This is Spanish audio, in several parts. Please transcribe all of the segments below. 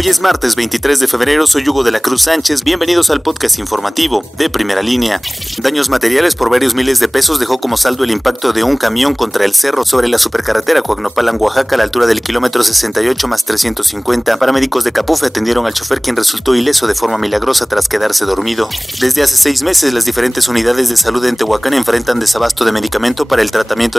Hoy es martes 23 de febrero, soy Hugo de la Cruz Sánchez, bienvenidos al podcast informativo de Primera Línea. Daños materiales por varios miles de pesos dejó como saldo el impacto de un camión contra el cerro sobre la supercarretera Coagnopalan, Oaxaca, a la altura del kilómetro 68 más 350. Paramédicos de Capufe atendieron al chofer quien resultó ileso de forma milagrosa tras quedarse dormido. Desde hace seis meses las diferentes unidades de salud en Tehuacán enfrentan desabasto de medicamento para el tratamiento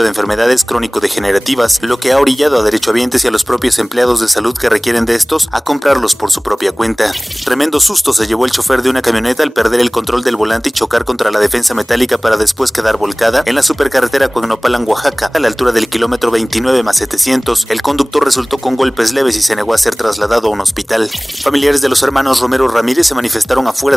de enfermedades crónico-degenerativas, lo que ha orillado a derechohabientes y a los propios empleados de salud que requieren de estos a comprar por su propia cuenta. Tremendo susto se llevó el chofer de una camioneta al perder el control del volante y chocar contra la defensa metálica para después quedar volcada en la supercarretera Cuagnopalan, Oaxaca, a la altura del kilómetro 29 más 700. El conductor resultó con golpes leves y se negó a ser trasladado a un hospital. Familiares de los hermanos Romero Ramírez se manifestaron afuera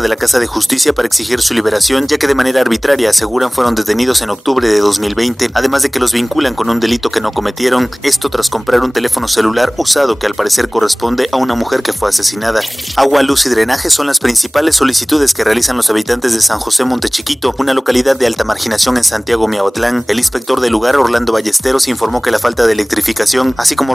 de la Casa de Justicia para exigir su liberación, ya que de manera arbitraria aseguran fueron detenidos en octubre de 2020, además de que los vinculan con un delito que no cometieron, esto tras comprar un teléfono celular usado que al parecer corresponde a una mujer que fue asesinada. Agua, luz y drenaje son las principales solicitudes que realizan los habitantes de San José Montechiquito, una localidad de alta marginación en Santiago Miahuatlán. El inspector del lugar, Orlando Ballesteros, informó que la falta de electrificación, así como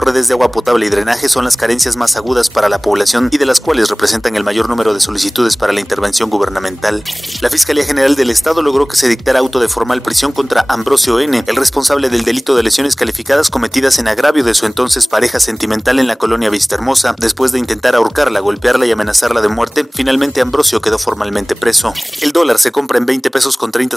redes de agua potable y drenaje, son las carencias más agudas para la población y de las cuales representan el mayor número de solicitudes para la intervención gubernamental. La Fiscalía General del Estado logró que se dictara auto de formal prisión contra Ambrosio N., el responsable del delito de lesiones calificadas cometidas en agravio de su entonces pareja sentimental en la colonia Vistahermosa, después de intentar ahorcarla, golpearla y amenazarla de muerte, finalmente Ambrosio quedó formalmente preso. El dólar se compra en 20 pesos con 30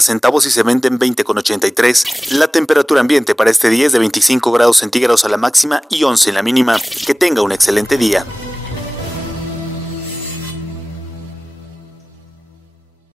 centavos y se vende en 20 con 83. La temperatura ambiente para este día es de 25 grados centígrados a la máxima y 11 en la mínima. Que tenga un excelente día.